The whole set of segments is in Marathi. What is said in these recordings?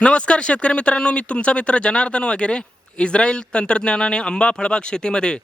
नमस्कार शेतकरी मित्रांनो मी तुमचा मित्र जनार्दन वगैरे. इस्रायल तंत्रज्ञानाने आंबा फळबाग शेतीमध्ये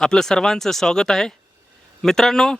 आपलं सर्वांचं स्वागत आहे. मित्रांनो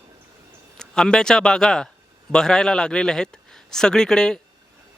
आंब्याच्या बागा बहरायला लागलेल्या आहेत. सगळीकडे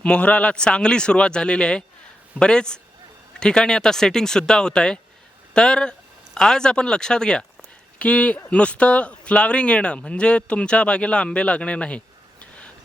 मोहराला चांगली सुरुवात झालेली आहे. बरेच ठिकाणी आता सेटिंगसुद्धा होत आहे. तर आज आपण लक्षात घ्या की नुसतं फ्लावरिंग येणं म्हणजे तुमच्या बागेला आंबे लागणे नाही.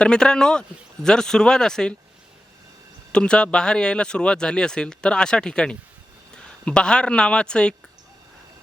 तर मित्रांनो जर सुरुवात असेल तुमचा बहार यायला सुरुवात झाली असेल तर अशा ठिकाणी बहार नावाचं एक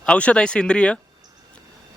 औषध आहे सेंद्रिय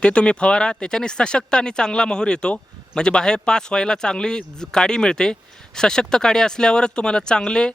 ते तुम्ही फवारा त्याच्याने सशक्त आणि चांगला मोहर येतो. म्हणजे बाहेर पास व्हायला चांगली काडी मिळते. सशक्त काडी असल्यावरच तुम्हाला चांगले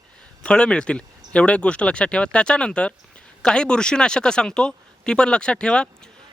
फळं मिळतील. एवढं एक गोष्ट लक्षात ठेवा. त्याच्यानंतर काही बुरशीनाशकं सांगतो ती पण लक्षात ठेवा.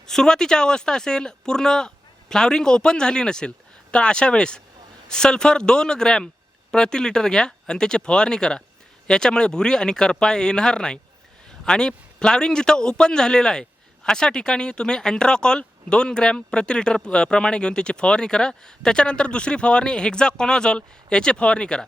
सुरुवातीची अवस्था असेल पूर्ण फ्लावरिंग ओपन झाली नसेल तर अशा वेळेस सल्फर दोन ग्रॅम प्रति लिटर घ्या आणि त्याची फवारणी करा. याच्यामुळे भुरी आणि करपा येणार नाही. आणि फ्लावरिंग जिथं ओपन झालेलं आहे अशा ठिकाणी तुम्ही अँड्रॉकॉल दोन ग्रॅम प्रति लिटर प्रमाणे घेऊन त्याची फवारणी करा. त्याच्यानंतर दुसरी फवारणी हेक्झाकॉनॉझॉल याची फवारणी करा.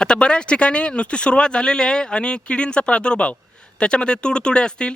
आता बऱ्याच ठिकाणी नुसती सुरुवात झालेली आहे आणि किडींचा प्रादुर्भाव. त्याच्यामध्ये तुडतुडे असतील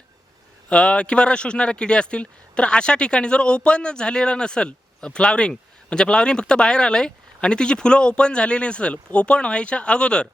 किंवा रस शोषणाऱ्या किडी असतील तर अशा ठिकाणी जर ओपन झालेलं नसेल फ्लावरिंग म्हणजे फ्लावरिंग फक्त बाहेर आलं आहे आणि तिची फुलं ओपन झालेली नसेल ओपन व्हायच्या अगोदर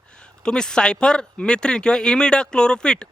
तुम्ही सायफर मेथ्रिन किंवा इमिडा क्लोरोफिट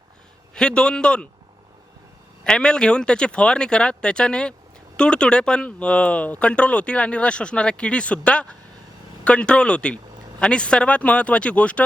हे दोन दोन एम एल घेऊन त्याची फवारणी करा. त्याच्याने तुडतुडे पण कंट्रोल होतील आणि रस शोषणाऱ्या किडीसुद्धा कंट्रोल होतील. आणि सर्वात महत्त्वाची गोष्ट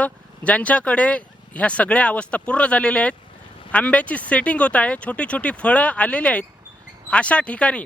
ज्यांच्याकडे ह्या सगळ्या अवस्था पूर्ण झालेल्या आहेत आंब्याची सेटिंग होत आहे छोटी छोटी फळं आलेली आहेत अशा ठिकाणी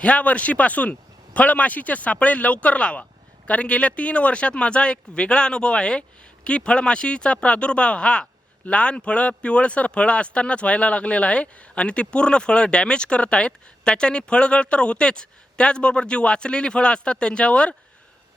ह्या वर्षीपासून फळमाशीचे सापळे लवकर लावा. कारण गेल्या तीन वर्षात माझा एक वेगळा अनुभव आहे की फळमाशीचा प्रादुर्भाव हा लहान फळं पिवळसर फळं असतानाच व्हायला लागलेलं आहे आणि ती पूर्ण फळं डॅमेज करत आहेत. त्याच्याने फळगळ तर होतेच. त्याचबरोबर जी वाचलेली फळं असतात त्यांच्यावर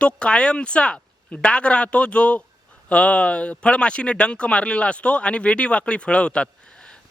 तो कायमचा डाग राहतो जो फळमाशीने डंक मारलेला असतो आणि वेडी वाकडी फळं होतात.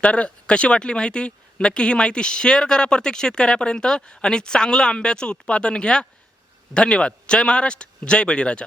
तर कशी वाटली माहिती? नक्की ही माहिती शेअर करा प्रत्येक शेतकऱ्यापर्यंत आणि चांगलं आंब्याचं उत्पादन घ्या. धन्यवाद. जय महाराष्ट्र जय बळीराजा.